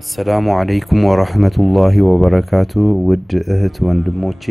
السلام عليكم ورحمة الله وبركاته ውድ እህት ወንድሞቼ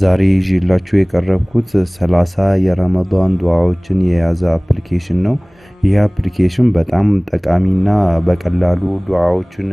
ዛሬ ይዤላችሁ የቀረብኩት ሰላሳ የረመዳን ዱዓዎችን የያዘ application ነው። ይህ application በጣም ጠቃሚና በቀላሉ ዱዓዎችን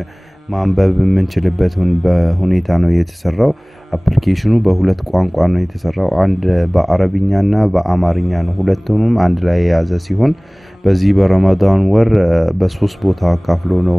ማንበብ የምንችልበት በሁኔታ ነው የተሰራው። application ኑ በሁለት ቋንቋ ነው የተሰራው። አንድ በአረብኛና በአማርኛ ነው። ሁለቱንም አንድ ላይ የያዘ ሲሆን በዚህ በረመዳን ወር በሶስት ቦታ አካፍሎ ነው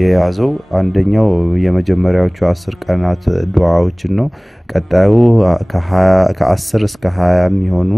የያዘው። አንደኛው የመጀመሪያዎቹ አስር ቀናት ዱዓዎችን ነው። ቀጣዩ ከአስር እስከ ሀያ የሚሆኑ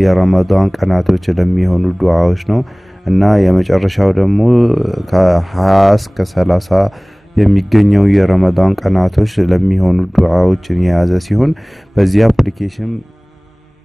የረመዳን ቀናቶች ለሚሆኑ ዱዓዎች ነው እና የመጨረሻው ደግሞ ከሀያ እስከ ሰላሳ የሚገኘው የረመዳን ቀናቶች ለሚሆኑ ዱዓዎችን የያዘ ሲሆን በዚህ application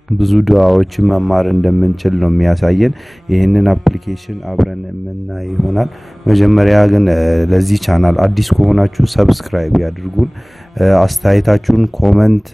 ብዙ ዱዓዎችን መማር እንደምንችል ነው የሚያሳየን። ይህንን application አብረን የምናይ ይሆናል። መጀመሪያ ግን ለዚህ ቻናል አዲስ ከሆናችሁ subscribe ያድርጉን። አስተያየታችሁን comment፣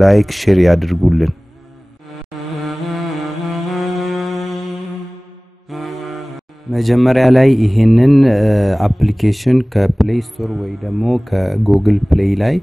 like፣ share ያድርጉልን። መጀመሪያ ላይ ይሄንን application ከ Play Store ወይ ደግሞ ከ Google Play ላይ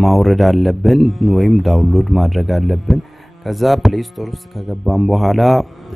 ማውረድ አለብን ወይም download ማድረግ አለብን። ከዛ Play Store ውስጥ ከገባን በኋላ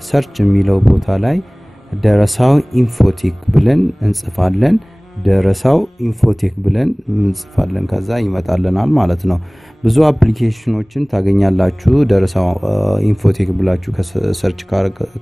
search የሚለው ቦታ ላይ Deresaw Infotech ብለን እንጽፋለን። Deresaw Infotech ብለን እንጽፋለን። ከዛ ይመጣልናል ማለት ነው። ብዙ application ኖችን ታገኛላችሁ። Deresaw Infotech ብላችሁ search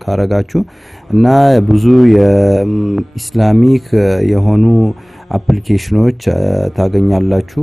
ካረጋችሁ እና ብዙ የ Islamic የሆኑ application ኖች ታገኛላችሁ።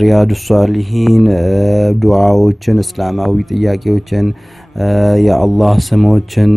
ሪያዱ ሷሊሂን ዱዓዎችን፣ እስላማዊ ጥያቄዎችን፣ የአላህ ስሞችን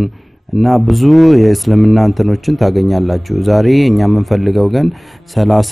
እና ብዙ የእስልምና እንትኖችን ታገኛላችሁ። ዛሬ እኛ የምንፈልገው ግን ሰላሳ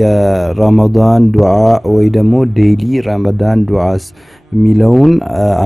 የረመዳን ዱዓ ወይ ደግሞ daily Ramadan duas የሚለውን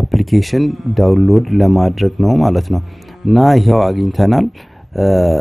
application download ለማድረግ ነው ማለት ነው። እና ይኸው አግኝተናል።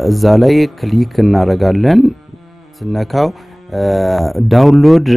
እዛ ላይ click እናደርጋለን። ስነካው download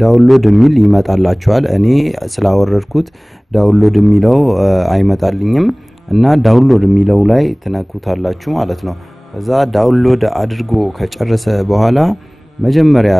download የሚል ይመጣላችኋል። እኔ ስላወረድኩት download የሚለው አይመጣልኝም እና download የሚለው ላይ ትነኩታላችሁ ማለት ነው። ከዛ download አድርጎ ከጨረሰ በኋላ መጀመሪያ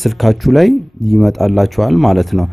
ስልካችሁ ላይ ይመጣላችኋል ማለት ነው።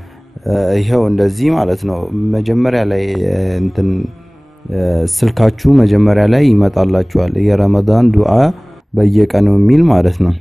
ይኸው እንደዚህ ማለት ነው። መጀመሪያ ላይ እንትን ስልካችሁ መጀመሪያ ላይ ይመጣላችኋል የረመዳን ዱዓ በየቀኑ የሚል ማለት ነው።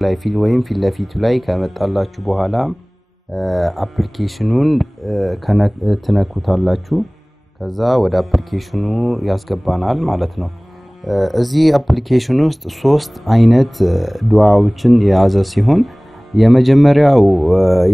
ላይ ፊል ወይም ፊት ለፊቱ ላይ ከመጣላችሁ በኋላ application ኑን ትነኩታላችሁ። ከዛ ወደ application ኑ ያስገባናል ማለት ነው። እዚህ application ውስጥ ሶስት አይነት ዱዓዎችን የያዘ ሲሆን የመጀመሪያው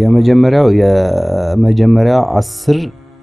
የመጀመሪያው የመጀመሪያው አስር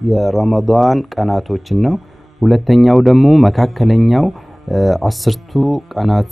የረመዳን ቀናቶችን ነው። ሁለተኛው ደግሞ መካከለኛው አስርቱ ቀናት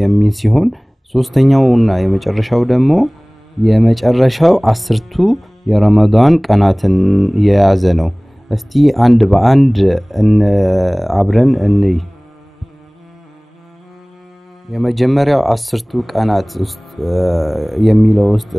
የሚል ሲሆን ሶስተኛውና የመጨረሻው ደግሞ የመጨረሻው አስርቱ የረመዳን ቀናትን የያዘ ነው። እስቲ አንድ በአንድ አብረን እንይ። የመጀመሪያው አስርቱ ቀናት ውስጥ የሚለው ውስጥ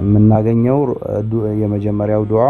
የምናገኘው የመጀመሪያው ዱዓ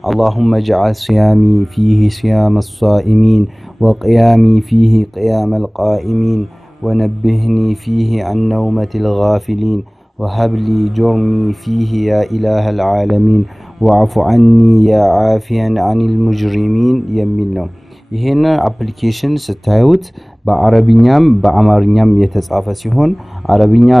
አላሁመ ጅዓል ሲያሚ ፊህ ሲያመ ሳኢሚን ወቅያሚ ፊህ ቅያመ ልቃኢሚን ወነብህኒ ፊህ አን ነውመት ልጋፊሊን ወሀብሊ ጆርሚ ፊህ ያ ኢላህ ልዓለሚን ወዕፉ አኒ ያ ዓፊያን አን ልሙጅሪሚን የሚል ነው። ይህን አፕሊኬሽን ስታዩት በአረብኛም በአማርኛም የተጻፈ ሲሆን አረብኛ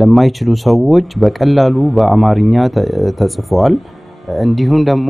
ለማይችሉ ሰዎች በቀላሉ በአማርኛ ተጽፈዋል። እንዲሁም ደግሞ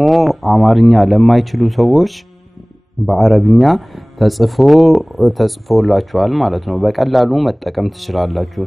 አማርኛ ለማይችሉ ሰዎች በአረብኛ ተጽፎ ተጽፎላችኋል ማለት ነው። በቀላሉ መጠቀም ትችላላችሁ።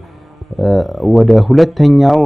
ወደ ሁለተኛው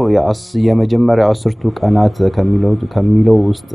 የመጀመሪያው አስርቱ ቀናት ከሚለው ውስጥ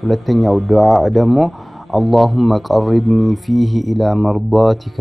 ሁለተኛው ዱዓ ደግሞ አላሁመ ቀርብኒ ፊህ ኢላ መርዳቲከ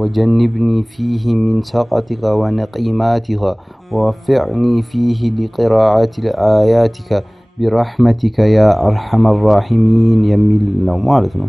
ወጀንብኒ ፊህ ሚን ሰቀቲከ ወነቂማቲከ ወወፊዕኒ ፊህ ሊቅራዓት አያቲከ ቢራሕመቲከ ያ አርሐመ ራሒሚን የሚል ነው ማለት ነው።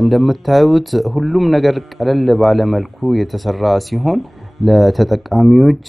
እንደምታዩት ሁሉም ነገር ቀለል ባለ መልኩ የተሰራ ሲሆን ለተጠቃሚዎች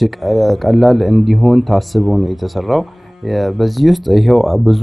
ቀላል እንዲሆን ታስቦ ነው የተሰራው። በዚህ ውስጥ ይኸው ብዙ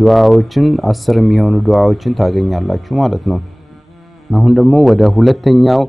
ዱዓዎችን አስር የሚሆኑ ዱዓዎችን ታገኛላችሁ ማለት ነው። አሁን ደግሞ ወደ ሁለተኛው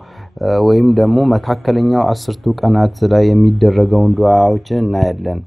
ወይም ደግሞ መካከለኛው አስርቱ ቀናት ላይ የሚደረገውን ዱዓዎችን እናያለን።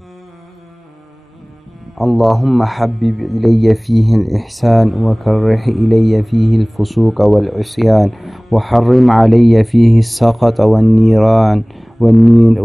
اللهم حبب إلي فيه الإحسان وكره إلي فيه الفسوق والعصيان وحرم علي فيه السخط والنيران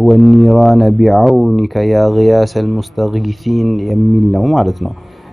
والنيران بعونك يا غياث المستغيثين የሚል ነው ማለት ነው።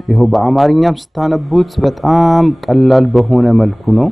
ይኸው በአማርኛም ስታነቡት በጣም ቀላል በሆነ መልኩ ነው።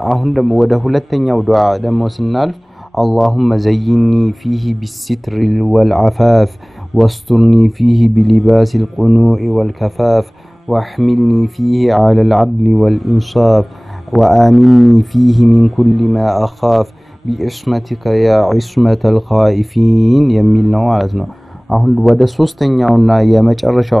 አሁን ደግሞ ወደ ሁለተኛው ዱዓ ደግሞ ስናልፍ اللهم زيني فيه بالستر والعفاف واسترني فيه بلباس القنوع والكفاف واحملني فيه على العدل والإنصاف وآمني فيه من كل ما أخاف بعصمتك يا عصمة الخائفين የሚል ነው ማለት ነው። አሁን ወደ ሶስተኛውና የመጨረሻው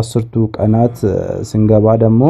አስርቱ ቀናት ስንገባ ደግሞ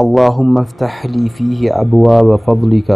اللهم افتح لي فيه أبواب فضلك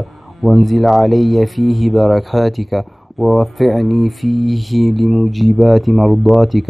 وانزل علي فيه بركاتك ووفعني فيه لمجيبات مرضاتك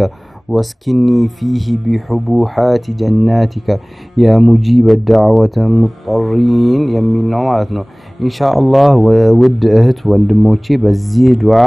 واسكني فيه بحبوحات جناتك يا مجيب الدعوة المضطرين የሚል ነው ማለት ነው። ኢንሻአላህ ውድ እህት ወንድሞቼ በዚህ ዱዓ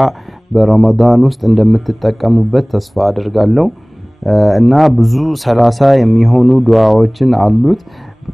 በረመዳን ውስጥ እንደምትጠቀሙበት ተስፋ አድርጋለሁ እና ብዙ ሰላሳ የሚሆኑ ዱዓዎችን አሉት።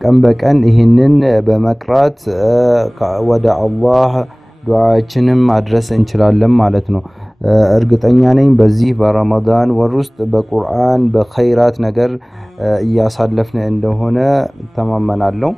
ቀን በቀን ይህንን በመቅራት ወደ አላህ ዱዓችንም ማድረስ እንችላለን ማለት ነው። እርግጠኛ ነኝ በዚህ በረመዳን ወር ውስጥ በቁርአን በኸይራት ነገር እያሳለፍን እንደሆነ እተማመናለሁ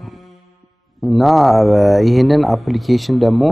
እና ይህንን application ደግሞ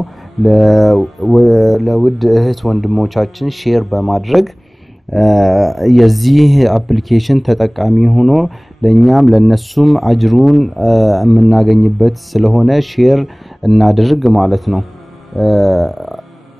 ለውድ እህት ወንድሞቻችን share በማድረግ የዚህ application ተጠቃሚ ሆኖ ለእኛም ለነሱም አጅሩን የምናገኝበት ስለሆነ share እናድርግ ማለት ነው።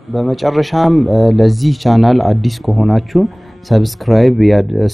በመጨረሻም ለዚህ ቻናል አዲስ ከሆናችሁ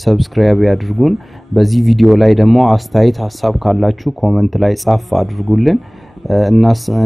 subscribe ያድርጉን። በዚህ ቪዲዮ ላይ ደግሞ አስተያየት ሀሳብ ካላችሁ comment ላይ ጻፍ አድርጉልን።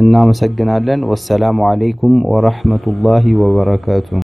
እናመሰግናለን። والسلام عليكم ورحمة الله وبركاته።